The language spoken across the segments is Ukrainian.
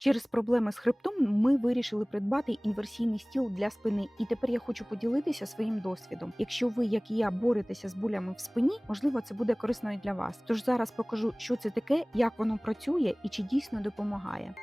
Через проблеми з хребтом ми вирішили придбати інверсійний стіл для спини, і тепер я хочу поділитися своїм досвідом. Якщо ви, як і я, боретеся з болями в спині, можливо, це буде корисно і для вас. Тож зараз покажу, що це таке, як воно працює і чи дійсно допомагає.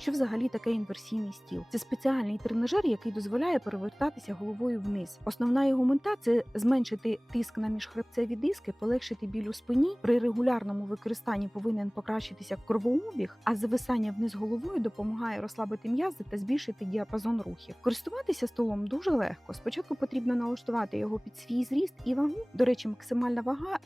Що взагалі таке інверсійний стіл? Це спеціальний тренажер, який дозволяє перевертатися головою вниз. Основна його мета це зменшити тиск на міжхребцеві диски, полегшити біль у спині. При регулярному використанні повинен покращитися кровообіг, а зависання вниз головою допомагає розслабити м'язи та збільшити діапазон рухів. Користуватися столом дуже легко. Спочатку потрібно налаштувати його під свій зріст і вагу. До речі, максимальна вага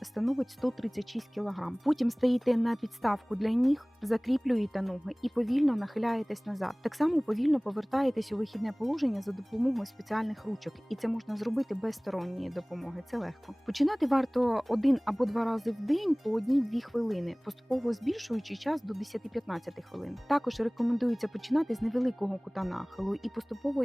становить 136 кг. Потім стаєте на підставку для ніг, закріплюєте ноги і повільно нахиляєтесь назад. Так само повільно повертаєтесь у вихідне положення за допомогою спеціальних ручок, і це можна зробити без сторонньої допомоги. Це легко. Починати варто один або два рази в день по одній-дві хвилини, поступово збільшуючи час до 10-15 хвилин. Також рекомендується починати з невеликого кута нахилу і поступово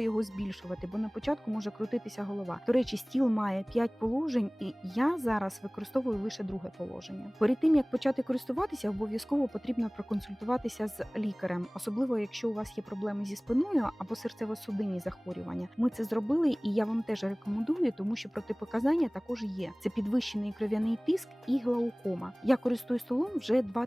його збільшувати, бо на початку може крутитися голова. До речі, стіл має 5 положень, і я зараз використовую лише друге положення. Перед тим як почати користуватися, обов'язково потрібно проконсультуватися з лікарем, особливо якщо у вас є проблеми зі спиною або серцево-судинні захворювання. Ми це зробили, і я вам теж рекомендую, тому що протипоказання також є. Це підвищений кров'яний тиск і глаукома. Я користуюсь столом вже два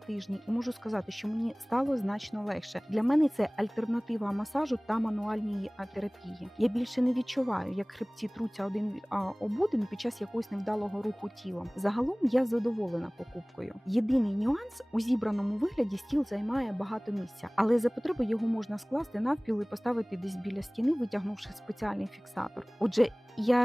тижні і можу сказати, що мені стало значно легше. Для мене це альтернатива масажу та мануальній терапії. Я більше не відчуваю, як хребці труться один об один під час якогось невдалого руху тілом. Загалом я задоволена покупкою. Єдиний нюанс у зібраному вигляді стіл займає багато місця, але за потреби його можна скласти навпіл і поставити десь біля стіни, витягнувши спеціальний фіксатор. Отже, я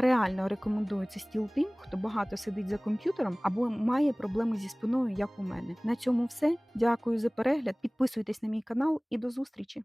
реально рекомендую цей стіл тим, хто багато сидить за комп'ютером або має проблеми зі спиною, як у мене. На цьому все. Дякую за перегляд. Підписуйтесь на мій канал і до зустрічі.